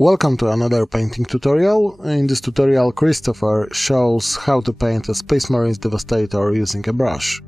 Welcome to another painting tutorial. In this tutorial Christopher shows how to paint a Space Marines Devastator using a brush.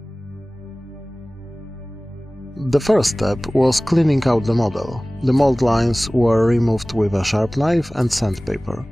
The first step was cleaning out the model. The mold lines were removed with a sharp knife and sandpaper.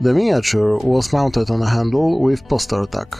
The miniature was mounted on a handle with poster tack.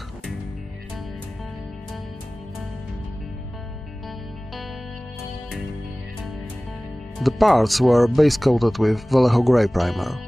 The parts were base coated with Vallejo Grey primer.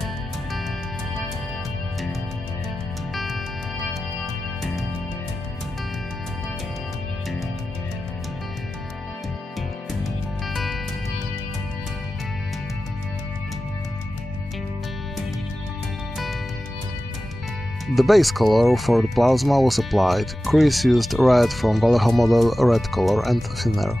The base color for the plasma was applied. Chris used red from Vallejo model red color and thinner.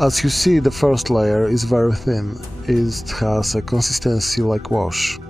As you see, the first layer is very thin. It has a consistency like wash.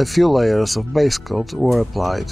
A few layers of base coat were applied.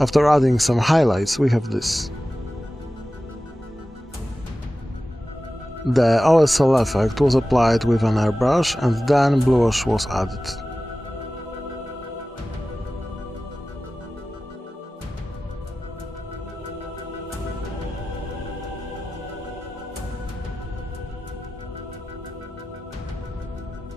After adding some highlights, we have this. The OSL effect was applied with an airbrush and then bluish was added.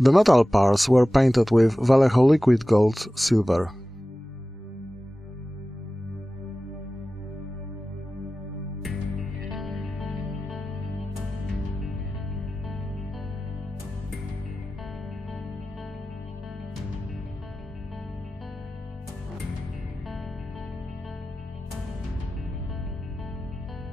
The metal parts were painted with Vallejo Liquid Gold Silver.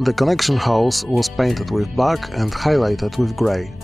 The connection hose was painted with black and highlighted with grey.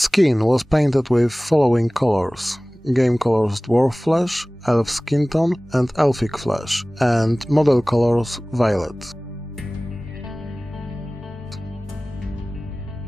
Skin was painted with following colors. Game colors Dwarf Flesh, Elf Skin Tone and Elfic Flesh, and model colors Violet.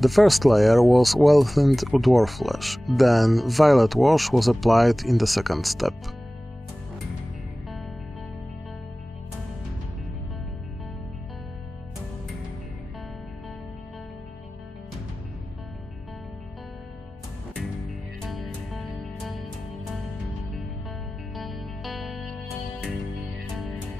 The first layer was well-thinned dwarf flesh, then violet wash was applied in the second step.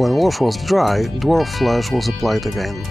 When wash was dry, dwarf flesh was applied again.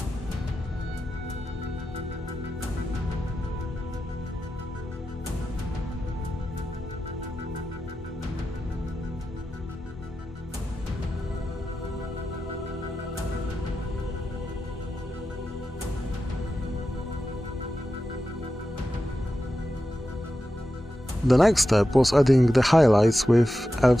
The next step was adding the highlights with Elf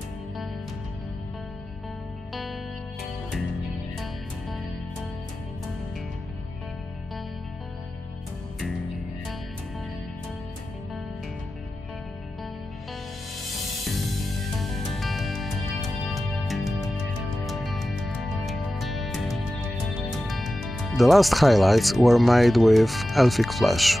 The last highlights were made with Elfic Flesh.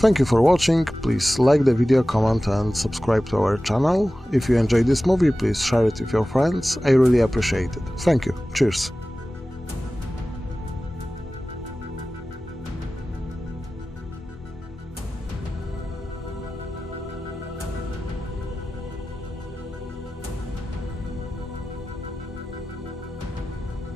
Thank you for watching, please like the video, comment and subscribe to our channel. If you enjoyed this movie, please share it with your friends, I really appreciate it. Thank you, cheers!